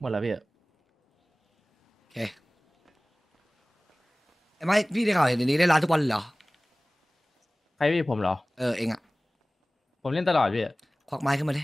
หมดแล้วพี่โอเคไอ้ไม้พี่ได้ข่าวเห็นเดี๋ยวนี้ได้ร้านทุกวันเลยเหรอ ใครพี่ผมเหรอ เออเองอะผมเล่นตลอดพี่ควักไม้ขึ้นมาดิ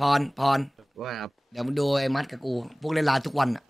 พรพรว่าครับเดี๋ยวมึงดูไอ้มัดกับกู พวกเล่นร้านทุกวันอะ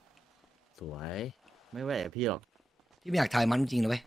สวย ไม่ไหวกับพี่หรอก พี่ไม่อยากถ่ายมันจริงๆเลยเว้ย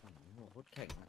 โอ้โหโคตรแข็งอะ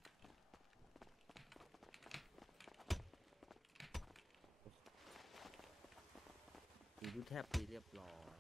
ตีดู แทบตีเรียบร้อย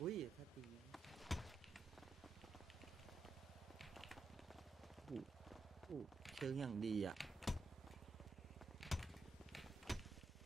อุ้ยถ้าตีอู้อู้เชิงอย่างดีอะ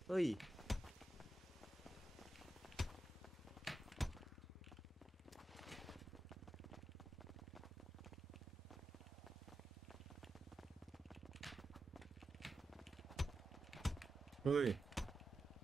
เฮ้ย เฮ้ย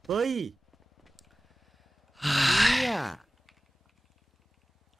เฮ้ย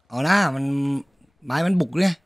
เอาหน้ามันไม้มันบุกเนี่ย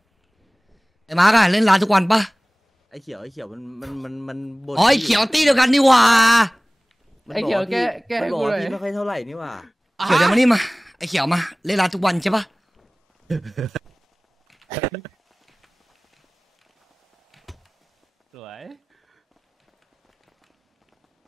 ไอ้มาร์กอะเล่นร้านทุกวันปะไอ้เขียวไอ้เขียวมันมันมันมันบ่นอ๋อไอ้พี่เขียวตี้เดียวกันนี่หว่ามันไอ้บเขียวว่าแก้พี่แก้มันให้บอกกูว่าหน่อย พี่ไม่ค่อยเท่าไหร่นี่หว่าเขียวเดี๋ยวมานี่มาไอ้เขียวมาเล่นร้านทุกวันใช่ปะสวย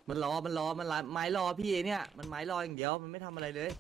มันรอมันรอมันรอไม้รอพี่เนี่ย มันไม้รออย่างเดียวมันไม่ทำอะไรเลย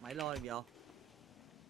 ไม้รออย่างเดียว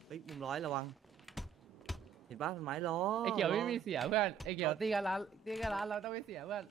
เฮ้ยมุมร้อยระวัง เห็นปะมันไม้รอไอ้เขียวไม่มีเสียเพื่อนไอ้เขียวตีกันร้านตีกันร้านเราต้องไม่เสียเพื่อน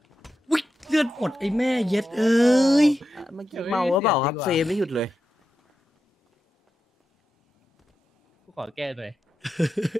วิเลือดหมดไอ้แม่เย็ดเอ้ยอะเมื่อกี้เดี๋ยวไม่เมาหรือเปล่าครับมีเซเสียงดีกว่าไม่หยุดเลยกูขอแก้หน่อย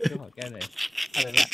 กูขอแก้หน่อยอะไรเนี่ย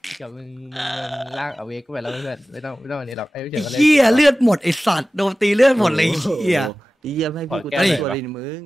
ไอ้เขียวมึงมึงมึงลากเอาเวกกูไปแล้วเพื่อนไม่ต้องไม่ต้องอันนี้หรอกไอ้เขีไอ้ยวก็เล่นเหี้ยเลือดหมดไอ้สัตว์โดนตีเลือดหมดเลยไอ้เหี้ยโอ้โหเยี่ยมให้พี่กูขอแก้ตั้งหน่อยตัววะดิมึง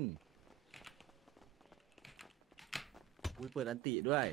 อุ้ยเปิดอันติด้วย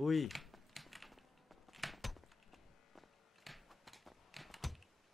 อุ้ย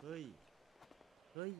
เฮ้ย เฮ้ย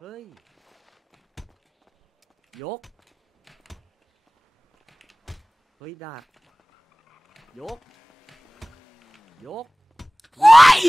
เฮ้ย ยก เฮ้ยดักยก ยกว้าย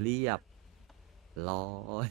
เรียบร้อย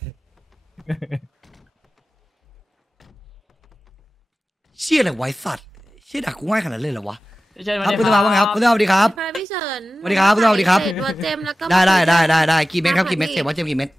ชี่ยอะไรไวะไอ้สัตว์เชี่ยดักกูง่ายขนาดนั้นเลยเหรอวะเชิญคมารับเลยคุณสภาว่าไงครับคุณสภาสวัสดีครับค่ะพี่เฉินสวัสดีครับสวัสดีครับ เศษวัดเจมแล้วก็ ได้ได้ได้ได้ได้กี่เม็ดครับกี่เม็ดเสียว่าเจมส์กี่เม็ด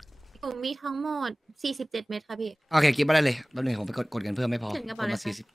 ผมมีทั้งหมด 47 เม็ดค่ะพี่ โอเคกินมาได้เลยแป๊บนึงผมไปกดกดกันเพิ่มไม่พอเขียนกระคเป๋านเลยละค่ะสี่สิบ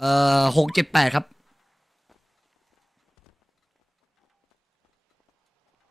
เอ่อหกเจ็ดแปดครับ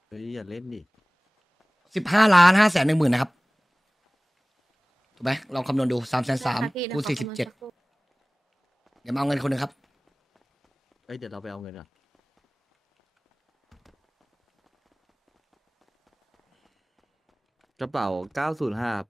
เฮ้ยอย่าเล่นดิสิบห้าล้านห้าแสนหนึ่งหมื่นนะครับถูกไหมลองคำนวณดูสามแสนสามได้ค่ะพี่คูณดี๋ยวขอสี่สิบคำนวณเจ็ดสักครู่ เดี๋ยวมาเอาเงินคนหนึ่งครับ เอ้ยเดี๋ยวเราไปเอาเงินก่อนกระเป๋า905ครับ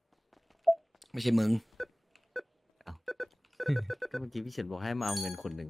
ไม่ใช่มึง ก็เมื่อกี้พี่เฉินบอกให้มาเอาเงินคนหนึ่ง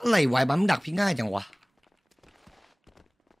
อะไรไวะบัมนดักพี่ง่ายจังวะ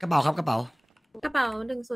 กระเป๋าครับกระเป๋า กระเป๋า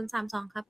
1032ครับ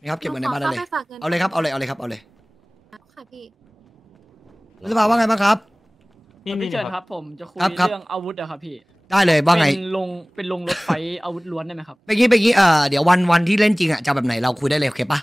นี่ครับเก็บเงินในบ้านได้เลยหขอข้ไปฝากเงินเอาเลยครับ เอาเลย เอาเลยครับ เอาเลยค่ะพี่คุณสภาว่าไงบ้างครับ นี่พี่เชิญครับ ผมจะคุยครับครับเรื่องอาวุธอะครับพี่ ได้เลยว่าไง เป็นลง เป็นลงรถไฟอาวุธล้วนได้ไหมครับเป็นงี้เป็นงี้เอ่อเดี๋ยววันวันที่เล่นจริงอะจะเอาแบบไหนเราคุยได้เลยโอเคปะ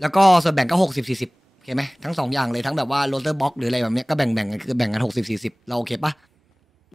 แล้วก็ส่วนแบ่งก็หกสิบสี่สิบโอเคไหมทั้งสองอย่างเลยทั้งแบบว่า looter box หรืออะไรแบบเนี้ยก็แบ่งแบ่งกันคือแบ่งกันหกสิบสี่สิบเราโอเคปะ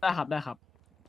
ได้ครับได้ครับ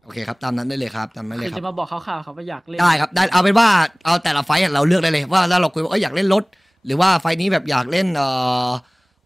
โอเคครับตามนั้นได้เลยครับตามนั้นเลยคือครับ จะมาบอกคร่าวๆครับว่าอยากเล่นได้ครับได้เอาเป็นว่าเอาแต่ละ fight อะเราเลือกได้เลยว่าถ้าเราคุยว่าเอ้ยอยากเล่นรถ หรือว่า fight นี้แบบอยากเล่นเอ่อ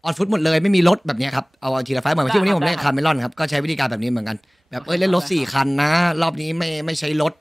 on foot หมดเลยไม่มีรถแบบเนี้ยครับเอาทีละไฟต์เหมือนที่วันนี้ผมเล่นคาร์เมลอนครับก็ใช้วิธีการแบบนี้เหมือนกัน แบบเอ้ยเล่นรถสี่คันนะ รอบนี้ไม่ไม่ใช้รถ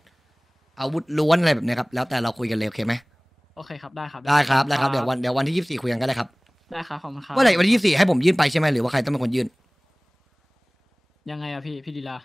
อาวุธล้วนอะไรแบบเนี้ยครับแล้วแต่เราคุยกันเลยโอเคไหมโอเคครับได้ครับได้ครับได้ครับเดี๋ยววันเดี๋ยววันที่ยี่สิบสี่คุยกันก็ได้ครับได้ครับขอบคุณครับเมื่อไหร่วันที่ยี่สิบสี่ให้ผมยื่นไปใช่ไหมหรือว่าใครต้องเป็นคนยื่นยังไงอะพี่พี่ดีลาปก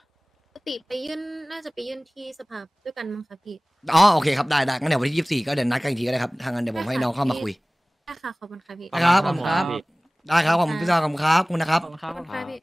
ติไปยื่นน่าจะไปยื่นที่สภาด้วยกันมั้งคะพี่ อ๋อโอเคครับได้ได้งั้นเดี๋ยววันที่ยี่สิบสี่ก็เดี๋ยวนัดกันอีกทีก็ได้ครับทางนั้นเดี๋ยวผมให้น้องเข้ามาคุยได้ค่ะขอบคุณค่ะพี่ได้ครับขอบคุณครับได้ครับขอบคุณพี่ซาขอบคุณครับขอบคุณนะครับ ขอบคุณคขรัอบบคุณค่ะพี่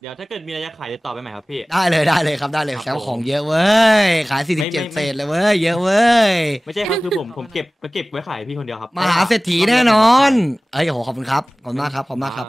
เดี๋ยวถ้าเกิดมีอะไรจะขายติดต่อไปใหม่ครับพี่ ได้เลยได้เลยครับได้เลยครับแซวผมของเยอะเว้ยขายสี่สิบไม่เจ็ดไม่เศษเลยเว้ยเยอะเว้ยไม่ใช่ครับคือผมผมเก็บไปเก็บไว้ขายพี่คนเดียวครับมหาเศรษฐีแน่นอนเอ้ยโหขอบคุณครับขอบคุณมากครับขอบคุณมากครับ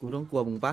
กูต้องกลัวมึงปะ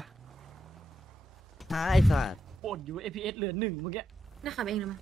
หาไอ้สัตว์ปวดอยู่ APS เหลือหนึ่งเมื่อกี้นะครับเองนะมา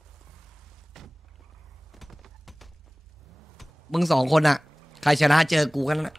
มึงสองคนอะใครชนะเจอกูกันนะ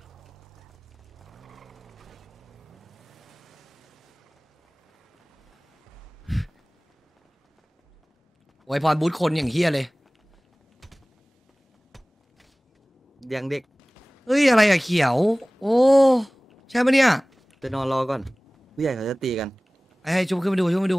โวยพรบูธคนอย่างเฮียเลยเลี้ยงเด็ก เฮ้ย อะไรอะเขียว โอ้ ใช่ปะเนี่ยไปนอนรอก่อนผู้ใหญ่เขาจะตีกัน ไอ้ชุบขึ้นมาดูชุบมาดู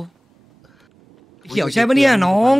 เขียวใช่ปะเนี่ยน้อง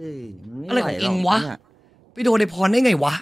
เอ้ยมันม่อะไรของหเองหรกวะเนี่ยไปโดนไอพรได้ไงวะ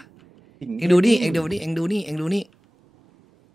สิ่เอ็งดูนี่เอ็งดูนี่เอ็งดูนี่เอ็งดูนี่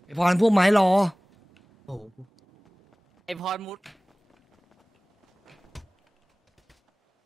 ไอพรพวกไม้รอโอ้โหไอพรมุด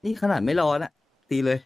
นี่ขนาดไม่รอนะตีเลย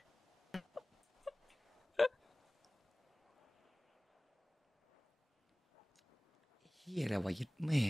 เฮียอะไรวะยึดแม่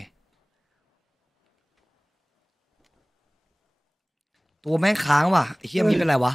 ตัวแม่งค้างว่ะไอ้เฮียมีเป็นไรวะ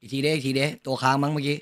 อีกทีเด้อีกทีเด้ตัวค้างมั้งเมื่อกี้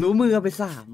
รู้มือเอาไปสาม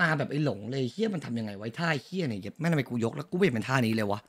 มาแบบไอ้หลงเลยเฮียมันทำยังไงไว้ท่าเฮียเนี่ยเหี้ยแม่งทำไมกูยกแล้วกูไม่เห็นเป็นท่านี้เลยวะ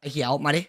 ไอ้เขียวมาดิ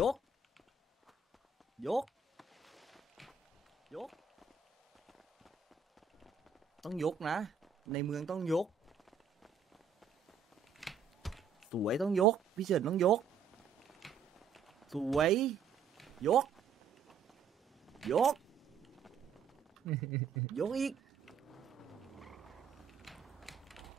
ยก ยก ยก ต้องยกนะ ในเมืองต้องยก สวยต้องยก พี่เฉินต้องยก สวย ยก ยก ยกอีก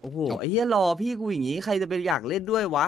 โอ้โหจบไอ้เหี้ยรอพี่กูอย่างงี้ ใครจะไปอยากเล่นด้วยวะ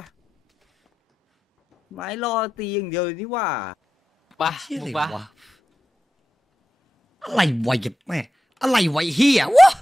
ไม้รอตีอย่างเดียวเลยนี่หว่าปะเฮียมุอะไรกปะวะอะไรวะยึดแม่อะไรวะไอ้เฮียวะ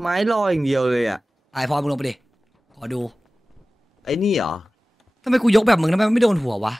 ไม้รออย่างเดียวเลยอะไอ้พรมึงลงไปดิขอดู ไอ้นี่เหรอทำไมกูยกแบบมึงทำไมมันไม่โดนหัววะ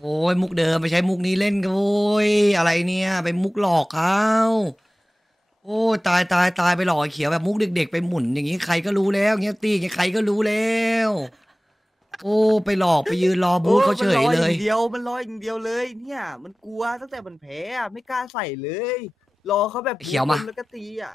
โอ้ยมุกเดิมไปใช้มุกนี้เล่นกันโว้ยอะไรเนี่ย ไปมุกหลอกเขา โอ้ยตายตายตายไปหลอกไอ้เขียวแบบมุกเด็กๆไปหมุนอย่างงี้ใครก็รู้แล้วเงี้ยตีอย่างงี้ใครก็รู้แล้ว โอ้ไปหลอกไปยืนรอบูธเขาเฉยโอ้เลมันรอยอย่างเดียวมันรออย่างเดียวเลยเนี่ย มันกลัวตั้งแต่มันแพ้อะไม่กล้าใส่เลย รอเขาแบบเขียวมาบนแล้วก็ตีอะ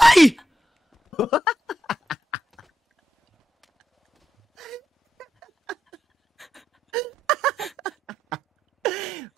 เฮ้ย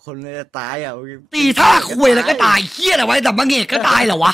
คนเลยจะตายอะตีท่าคุยแล้วก็ตายเฮี้ยอะไรไว้แต่บางเงกก็ตายเหรอวะ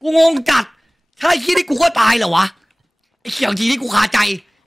กูงงจัดถ้าไอ้เฮี้ยนี่กูก็ตายเหรอวะไอ้เขียวทีนี่กูคาใจ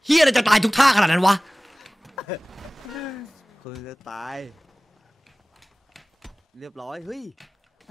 เฮี้ยอะไรจะตายทุกท่าขนาดนั้นวะคนเลยจะตาย เรียบร้อยเฮ้ย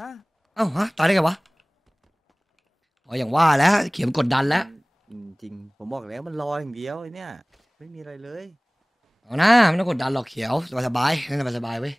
ฮะเอ้าฮะตายได้ไงวะอ๋ออย่างว่าแล้วเขียมกดดันแล้วอืมจริงผมบอกแล้วมันรออย่างเดียวไอ้เนี่ย ไม่มีอะไรเลย เอานะไม่ต้องกดดันหรอกเขียวสบายสบายๆเล่นสบายสบายๆเว้ย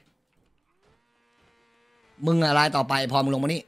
มึงอะไรต่อไปพอมึงลงมานี่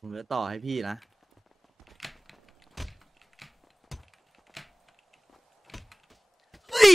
ผมจะต่อให้พี่นะเฮ้ย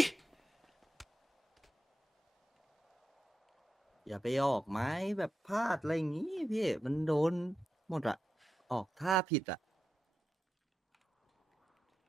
อย่าไปออกไม้แบบพลาดอะไรอย่างงี้พี่มันโดนหมดอะออกท่าผิดอะ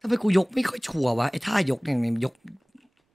ทำไมกูยกไม่ค่อยชัวร์วะไอ้ท่ายกเนี่ยมันยก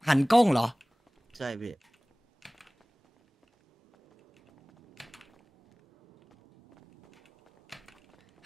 หันกล้องเหรอ ใช่พี่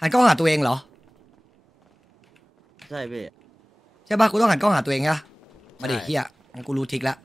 หันกล้องหาตัวเองเหรอ ใช่พี่ ใช่ป่ะกูต้องหันกล้องหาตัวเองอะมาดิใช่ เฮียงั้นกูรู้ทริกแล้ว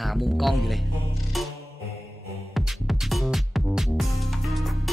หามุมกล้องอยู่เลย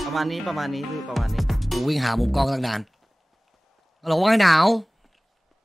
ประมาณนี้ประมาณนี้พี่ประมาณนี้กูวิ่งหามุมกล้องตั้งนานฮัลโหลว่าไงหนาว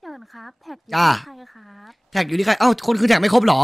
เดินครับแท็กอยู่จ้าที่ใครครับแท็กอยู่ที่ใครเอ้าคนคือแท็กไม่ครบเหรอ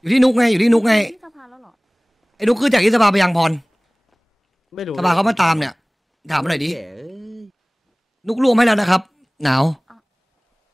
อยู่ที่นุกไงอยู่ที่นุกไงที่สภาแล้วเหรอไอ้นุกคือแท็กที่สภาไปยังพรไม่รู้สภาเขามาตามเนี่ย ถามมาหน่อยดิแก่เอ้ยนุกรวมให้แล้วนะครับ หนาว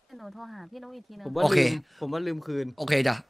เดี๋ยวหนูโทรหาพี่นุ๊กอีกทีนึงผมว่าโอเค ลืมผมว่าลืมคืน โอเคจ้ะ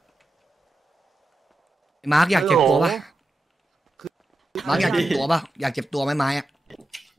ไอ้ มาร์กอยากเจ็บตัวปะมาร์กอยากเจ็บตัวปะอยากเจ็บตัวไหมไม้อะ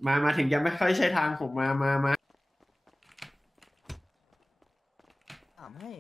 มามาถึงยังไม่ค่อยใช่ทางผมมามามาถามให้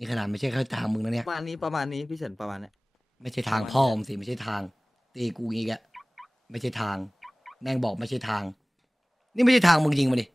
นี่ขนาดไม่ใช่แค่ทางมึงนะเนี่ย ประมาณนี้ประมาณนี้พี่เฉินประมาณเนี้ย ไม่ใช่ทางพ่อมงสิไม่ใช่ทาง ตีกูงี้แกไม่ใช่ทาง แม่งบอกไม่ใช่ทาง นี่ไม่ใช่ทางมึงจริงมาดิ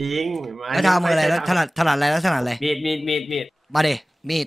จริงมาแล้วทางมึงอะไรแล้วถนัดถนัดอะไรแล้วถนัดอะไรมีดมีดมีดมีดมาเดมีด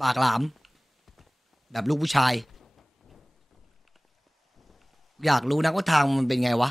ปากหลาม แบบลูกผู้ชาย อยากรู้นักว่าทางมันเป็นไงวะ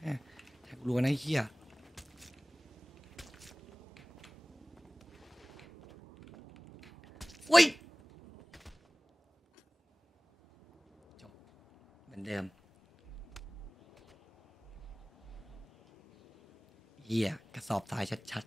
แม่แท็กรัวนะไอ้เฮียอุ้ยจบเหมือนเดิมเฮียกระสอบทรายชัด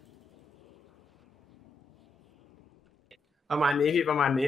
ประมาณนี้พี่ประมาณนี้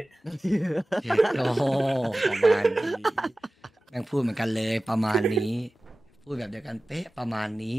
ๆเจ็ดโอ้โหประมาณนี้แม่งพูดเหมือนกันเลยประมาณนี้ พูดแบบเดียวกันเป๊ะประมาณนี้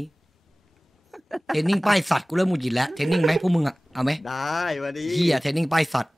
เทรนนิ่งป้ายสัตว์กูเริ่มหงุดหงิดแล้วเทรนนิ่งไหมพวกมึงอะเอาไหมได้วันนี้เฮียเทรนนิ่งป้ายสัตว์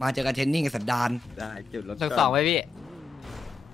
มาเจอกันเทรนนิ่งกับสันดาน ได้จุดรถสองสองไว้พี่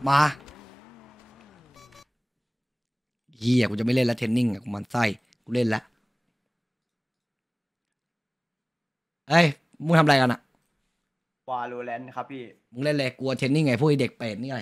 มาเฮียกูจะไม่เล่นแล้วเทรนนิ่งอะกูมันไส้กูเล่นแล้วเฮ้ยมึงทำอะไรกันอะวาโลแรนครับพี่ มึงเล่นเลยกลัวเทรนนิ่งไงพวกไอ้เด็กเป็ดนี่ไง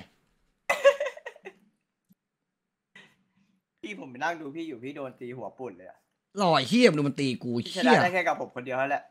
ผมไปนั่งดูพี่อยู่พี่โดนตีหัวปุ่นเลยอะหล่อยเฮียมงดูมันตีกูพี่ชเฮีนะยได้แค่กับผมคนเดียวนั่นแหละ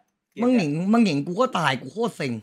มึงหนิงมึงหนิงกูก็ตายกูโคตรเซ็ง